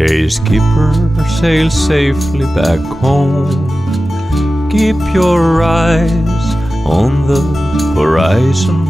Hey skipper, sail safely back home. Keep your eyes on the horizon.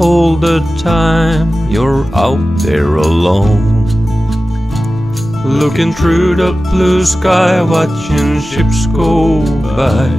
All the time you're out there alone. Looking through the blue sky, watching ships go by.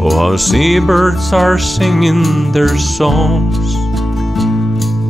Oh, how seabirds are singing their songs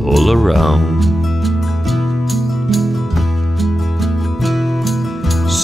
all around.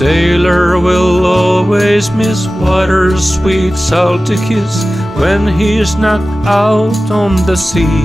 Sailor will always miss water's sweet salty kiss when he's not out on the sea.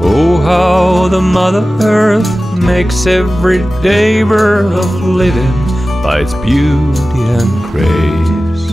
Oh, how the Mother Earth makes every day worth of living by its beauty and grace.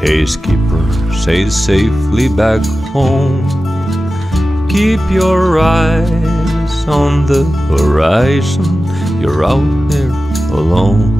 Hey, skipper, sail safely back home. Keep your eyes on the horizon. You're out there alone.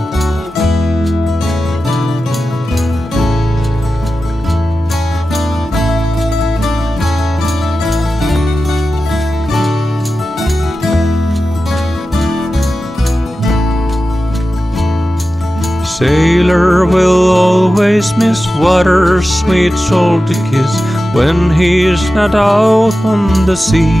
Sailor will always miss water, sweet salty kiss when he's not out on the sea.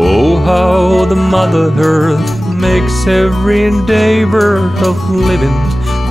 Oh, how the Mother Earth makes every day worth of living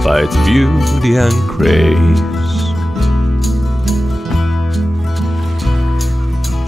by its beauty and grace.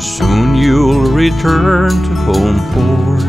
Soon you'll return to home port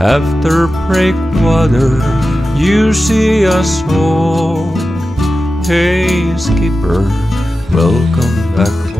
after breakwater you see us all. Hey, skipper, welcome back